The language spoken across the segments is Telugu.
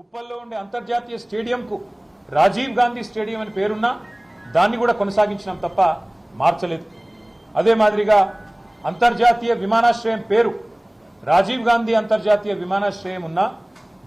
ఉప్పల్లో ఉండే అంతర్జాతీయ స్టేడియంకు రాజీవ్ గాంధీ స్టేడియం అని పేరున్నా దాన్ని కూడా కొనసాగించినాం తప్ప మార్చలేదు. అదే మాదిరిగా అంతర్జాతీయ విమానాశ్రయం పేరు రాజీవ్ గాంధీ అంతర్జాతీయ విమానాశ్రయం ఉన్నా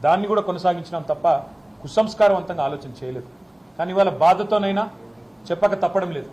దాన్ని కూడా కొనసాగించినాం తప్ప కుసంస్కారవంతంగా ఆలోచన చేయలేదు. కానీ ఇవాళ బాధతోనైనా చెప్పక తప్పడం లేదు.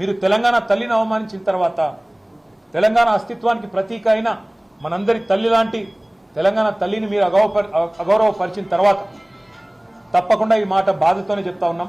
మీరు తెలంగాణ తల్లిని అవమానించిన తర్వాత తెలంగాణ అస్తిత్వానికి ప్రతీక అయిన మనందరి తల్లి లాంటి తెలంగాణ తల్లిని మీరు అగౌరవ అగౌరవపరిచిన తర్వాత తప్పకుండా ఈ మాట బాధతోనే చెప్తా ఉన్నాం.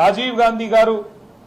రాజీవ్ గాంధీ గారు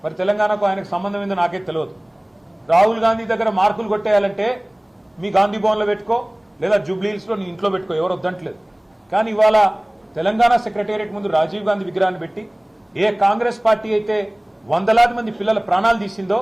మరి తెలంగాణకు ఆయనకు సంబంధం ఏందో నాకే తెలియదు రాహుల్ గాంధీ దగ్గర మార్కులు కొట్టేయాలంటే మీ గాంధీ భవన్లో పెట్టుకో లేదా జూబ్లీహిల్స్లో నీ ఇంట్లో పెట్టుకో ఎవరు వద్దంటలేదు. కానీ ఇవాళ తెలంగాణ సెక్రటేరియట్ ముందు రాజీవ్ గాంధీ విగ్రహాన్ని పెట్టి ఏ కాంగ్రెస్ పార్టీ అయితే వందలాది మంది పిల్లల ప్రాణాలు తీసిందో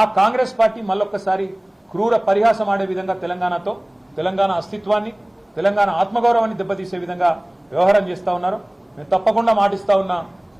ఆ కాంగ్రెస్ పార్టీ మళ్ళొక్కసారి క్రూర పరిహాసం ఆడే విధంగా తెలంగాణతో తెలంగాణ అస్తిత్వాన్ని తెలంగాణ ఆత్మగౌరవాన్ని దెబ్బతీసే విధంగా వ్యవహారం చేస్తా ఉన్నారు. మేము తప్పకుండా మాటిస్తా ఉన్న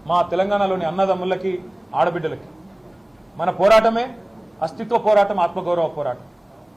మా తెలంగాణలోని అన్నదమ్ములకి ఆడబిడ్డలకి. మన పోరాటమే అస్తిత్వ పోరాటం ఆత్మగౌరవ పోరాటం.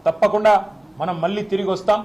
తప్పకుండా మనం మళ్ళీ తిరిగి వస్తాం.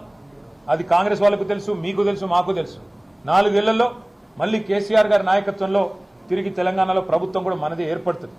అది కాంగ్రెస్ వాళ్ళకు తెలుసు మీకు తెలుసు మాకు తెలుసు. నాలుగేళ్ళలో మళ్ళీ కేసీఆర్ గారి నాయకత్వంలో తిరిగి తెలంగాణలో ప్రభుత్వం కూడా మనది ఏర్పడుతుంది.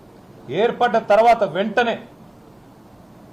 ఏర్పడ్డ తర్వాత వెంటనే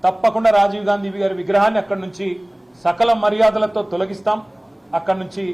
తప్పకుండా రాజీవ్ గాంధీ గారి విగ్రహాన్ని అక్కడి నుంచి సకల మర్యాదలతో తొలగిస్తాం. అక్కడి నుంచి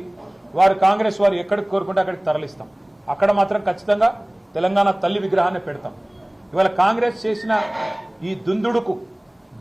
వారు కాంగ్రెస్ వారు ఎక్కడికి కోరుకుంటే అక్కడికి తరలిస్తాం. అక్కడ మాత్రం ఖచ్చితంగా తెలంగాణ తల్లి విగ్రహాన్ని పెడతాం. ఇవాళ కాంగ్రెస్ చేసిన ఈ దుందుడుకు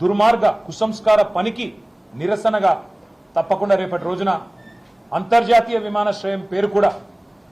దుర్మార్గ కుసంస్కార పనికి నిరసనగా తప్పకుండా రేపటి రోజున అంతర్జాతీయ విమానాశ్రయం పేరు కూడా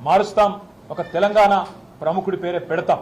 మారుస్తాం. ఒక తెలంగాణ ప్రముఖుడి పేరే పెడతాం.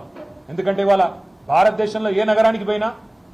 ఎందుకంటే ఇవాళ భారతదేశంలో ఏ నగరానికి పోయినా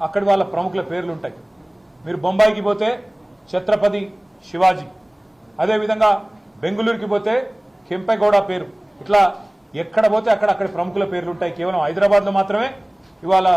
అక్కడి వాళ్ళ ప్రముఖుల పేర్లు ఉంటాయి మీరు బొంబాయికి పోతే ఛత్రపతి శివాజీ. అదేవిధంగా బెంగళూరుకి పోతే కెంపెగౌడ పేరు. ఇట్లా ఎక్కడ పోతే అక్కడ అక్కడ ప్రముఖుల పేర్లు ఉంటాయి కేవలం హైదరాబాద్లో మాత్రమే. ఇవాళ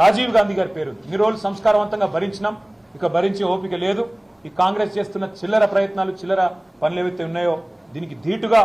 రాజీవ్ గాంధీ గారి పేరు. ఇన్ని రోజులు సంస్కారవంతంగా భరించినాం. ఇక భరించే ఓపిక లేదు. ఈ కాంగ్రెస్ చేస్తున్న చిల్లర ప్రయత్నాలు చిల్లర పనులు ఏవైతే ఉన్నాయో దీనికి ధీటుగా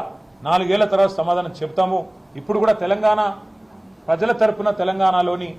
నాలుగేళ్ళ తర్వాత సమాధానం చెప్తాము ఇప్పుడు కూడా తెలంగాణ ప్రజల తరపున తెలంగాణలోని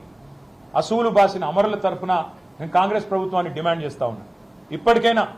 అసువులు బాసిన అమరుల తరపున నేను కాంగ్రెస్ ప్రభుత్వాన్ని డిమాండ్ చేస్తా ఉన్నాం. ఇప్పటికైనా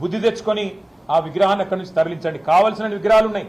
బుద్ధి తెచ్చుకొని ఆ విగ్రహాన్ని అక్కడి నుంచి తరలించండి. కావలసిన విగ్రహాలు ఉన్నాయి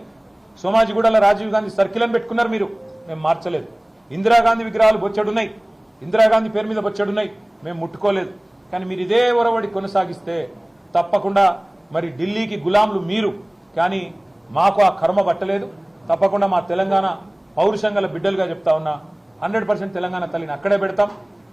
సోమాజిగూడలో రాజీవ్ గాంధీ సర్కిల్ అని పెట్టుకున్నారు మీరు. మేము మార్చలేదు. ఇందిరాగాంధీ విగ్రహాలు బొచ్చడున్నాయి. ఇందిరాగాంధీ పేరు మీద బొచ్చడున్నాయి. మేము ముట్టుకోలేదు. కానీ మీరు ఇదే ఒరవడి కొనసాగిస్తే తప్పకుండా మరి ఢిల్లీకి గులాంలు మీరు. కానీ మాకు ఆ కర్మ పట్టలేదు. తప్పకుండా మా తెలంగాణ పౌరుషంగల బిడ్డలుగా చెప్తా ఉన్నా హండ్రెడ్ తెలంగాణ తల్లిని అక్కడే పెడతాం.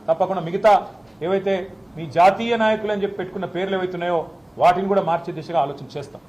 తప్పకుండా మిగతా ఏవైతే మీ జాతీయ నాయకులు అని చెప్పి పెట్టుకున్న పేర్లు ఏవైతున్నాయో వాటిని కూడా మార్చే దిశగా ఆలోచన చేస్తాం.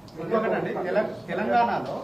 తెలంగాణలో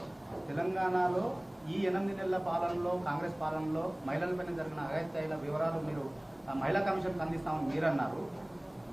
తెలంగాణలో ఈ ఎనిమిది నెలల పాలనలో కాంగ్రెస్ పాలనలో మహిళలపైన జరిగిన అఘాయిత్యాల వివరాలు మీరు ఆ, మహిళా కమిషన్ అందిస్తామని మీరు అన్నారు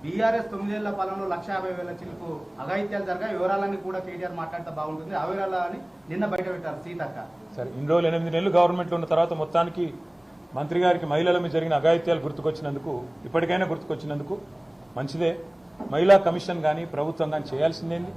బీఆర్ఎస్ తొమ్మిదేళ్ళ పాలనలో లక్ష యాభై వేల చిలుకు అఘాయిత్యాలు జరగా వివరాలన్నీ కూడా కేటీఆర్ మాట్లాడితే బాగుంటుంది. ఆ వివరాలని నిన్న బయట పెట్టారు సీతక్క. సరే ఇన్ని రోజులు ఎనిమిది నెలలు గవర్నమెంట్లో ఉన్న తర్వాత మొత్తానికి మంత్రి గారికి మహిళల మీద జరిగిన అఘాయిత్యాలు గుర్తుకొచ్చినందుకు ఇప్పటికైనా గుర్తుకొచ్చినందుకు మంచిదే. మహిళా కమిషన్ కానీ ప్రభుత్వం కానీ చేయాల్సిందేంది?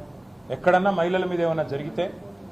ఎక్కడన్నా మహిళల మీద ఏమైనా జరిగితే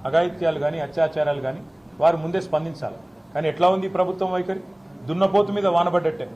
అఘాయిత్యాలు కానీ అత్యాచారాలు కానీ వారు ముందే స్పందించాలి. కానీ ఎట్లా ఉంది ప్రభుత్వం వైఖరి? దున్నపోతు మీద వానబడ్డట్టే.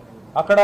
అక్కడ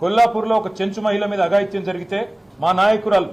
కొల్లాపూర్లో ఒక చెంచు మహిళ మీద అఘాయిత్యం జరిగితే మా నాయకురాలు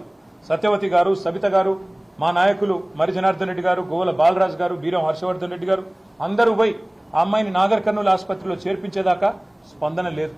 సత్యవతి గారు సబిత గారు మా నాయకులు మరి జనార్దన్ రెడ్డి గారు గోవల బాలరాజు గారు బీరం హర్షవర్ధన్ రెడ్డి గారు అందరూ పోయి ఆ అమ్మాయిని నాగర్ కర్నూలు ఆసుపత్రిలో చేర్పించేదాకా స్పందన లేదు.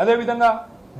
అదేవిధంగా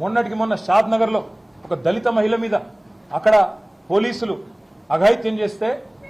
మొన్నటికి మొన్న షాద్ నగర్లో ఒక దళిత మహిళ మీద అక్కడ పోలీసులు అఘాయిత్యం చేస్తే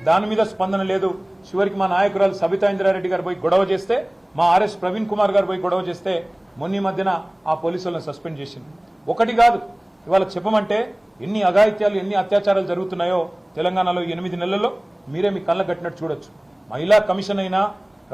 దాని మీద స్పందన లేదు. చివరికి మా నాయకురాలు సబితా ఇంద్రారెడ్డి గారు పోయి గొడవ చేస్తే మా ఆర్ఎస్ ప్రవీణ్ కుమార్ గారు పోయి గొడవ చేస్తే మొన్న మధ్యన ఆ పోలీసులను సస్పెండ్ చేసింది. ఒకటి కాదు ఇవాళ చెప్పమంటే ఎన్ని అఘాయిత్యాలు ఎన్ని అత్యాచారాలు జరుగుతున్నాయో తెలంగాణలో ఎనిమిది నెలల్లో మీరే మీ కళ్ళ కట్టినట్టు చూడొచ్చు. మహిళా కమిషన్ అయినా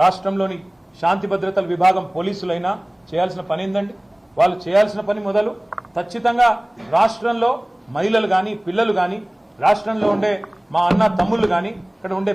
రాష్ట్రంలోని శాంతి భద్రతల విభాగం పోలీసులైనా చేయాల్సిన పని ఏందండి? వాళ్ళు చేయాల్సిన పని మొదలు ఖచ్చితంగా రాష్ట్రంలో మహిళలు కానీ పిల్లలు కానీ రాష్ట్రంలో ఉండే మా అన్న తమ్ముళ్ళు కానీ ఇక్కడ ఉండే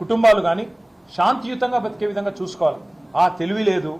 కుటుంబాలు కానీ శాంతియుతంగా బతికే విధంగా చూసుకోవాలి. ఆ తెలివి లేదు.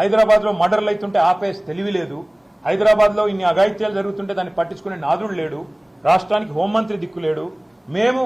హైదరాబాద్లో మర్డర్లు అవుతుంటే ఆపే తెలివి లేదు. హైదరాబాద్లో ఇన్ని అఘాయిత్యాలు జరుగుతుంటే దాన్ని పట్టించుకునే నాదుడు లేడు. రాష్ట్రానికి హోంమంత్రి దిక్కు లేడు. మేము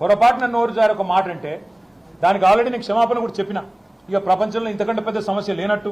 పొరపాటున నోరు జారి ఒక మాట అంటే దానికి ఆల్రెడీ నేను క్షమాపణ కూడా చెప్పిన. ఇక ప్రపంచంలో ఇంతకంటే పెద్ద సమస్య లేనట్టు.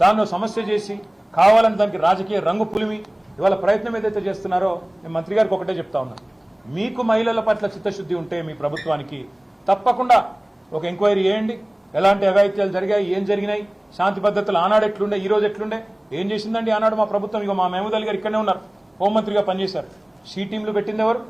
దాన్ని సమస్య చేసి కావాలని దానికి రాజకీయ రంగు పులిమి ఇవాళ ప్రయత్నం ఏదైతే చేస్తున్నారో నేను మంత్రి గారికి ఒకటే చెప్తా ఉన్నా. మీకు మహిళల పట్ల చిత్తశుద్ధి ఉంటే మీ ప్రభుత్వానికి తప్పకుండా ఒక ఎంక్వైరీ చేయండి. ఎలాంటి అవాయిత్యాలు జరిగాయి ఏం జరిగినాయి శాంతి పద్ధతులు ఆనాడు ఎట్లుండే ఈ రోజు ఎట్లుండే ఏం చేసిందండి ఆనాడు మా ప్రభుత్వం? ఇక మా మహమూద్ అలీ గారు ఇక్కడనే ఉన్నారు. హోంమంత్రిగా పనిచేశారు. షీ టీంలు పెట్టింది ఎవరు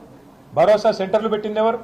భరోసా సెంటర్లు పెట్టింది ఎవరు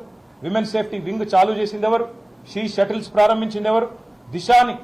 విమెన్ సేఫ్టీ వింగ్ చాలు చేసింది ఎవరు షీ షటిల్స్ ప్రారంభించింది ఎవరు దిశాని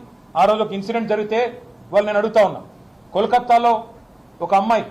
ఆ రోజు ఒక ఇన్సిడెంట్ జరిగితే వాళ్ళు నేను అడుగుతా ఉన్నా. కోల్కత్తాలో ఒక అమ్మాయి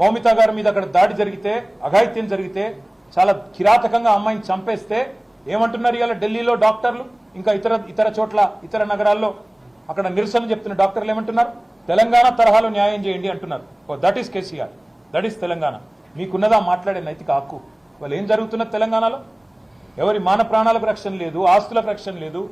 మౌమిత గారి మీద అక్కడ దాడి జరిగితే అఘాయిత్యం జరిగితే చాలా కిరాతకంగా అమ్మాయిని చంపేస్తే ఏమంటున్నారు ఇవాళ ఢిల్లీలో డాక్టర్లు? ఇంకా ఇతర ఇతర చోట్ల ఇతర నగరాల్లో అక్కడ నిరసన చెప్తున్న డాక్టర్లు ఏమంటున్నారు? తెలంగాణ తరహాలో న్యాయం చేయండి అంటున్నారు. ఓ that is KCR. That is Telangana. మీకున్నదా మాట్లాడే నైతిక హక్కు? వాళ్ళు ఏం జరుగుతున్నది తెలంగాణలో? ఎవరి మాన ప్రాణాలకు రక్షణ లేదు ఆస్తులకు రక్షణ లేదు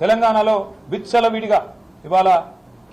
తెలంగాణలో విచ్చలవిడిగా ఇవాళ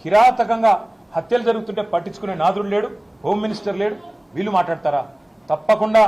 కిరాతకంగా హత్యలు జరుగుతుంటే పట్టించుకునే నాదుడు లేడు హోమ్ మినిస్టర్ లేడు. వీళ్ళు మాట్లాడతారా? తప్పకుండా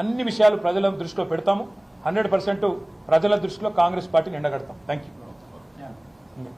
అన్ని విషయాలు ప్రజల దృష్టిలో పెడతాము. హండ్రెడ్ పర్సెంట్ ప్రజల దృష్టిలో కాంగ్రెస్ పార్టీని ఎండగడతాం. థ్యాంక్ యూ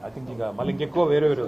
ఐ థింక్ ఇక మళ్ళీ ఇంకెక్కువ వేరే వేరే.